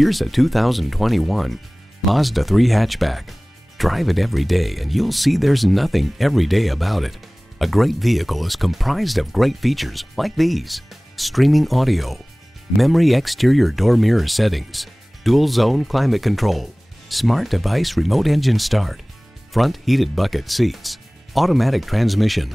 Here's a 2021 Mazda 3 hatchback. Drive it every day and you'll see there's nothing everyday about it. A great vehicle is comprised of great features like these. Streaming audio, memory exterior door mirror settings, dual zone climate control, smart device remote engine start, front heated bucket seats, automatic transmission,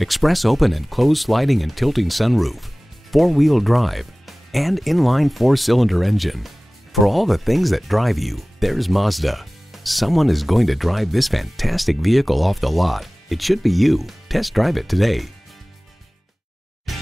express open and close sliding and tilting sunroof, four-wheel drive, and inline four-cylinder engine. For all the things that drive you, there's Mazda. Someone is going to drive this fantastic vehicle off the lot. It should be you. Test drive it today.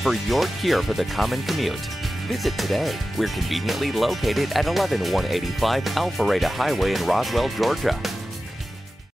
For your cure for the common commute, visit today. We're conveniently located at 11185 Alpharetta Highway in Roswell, Georgia.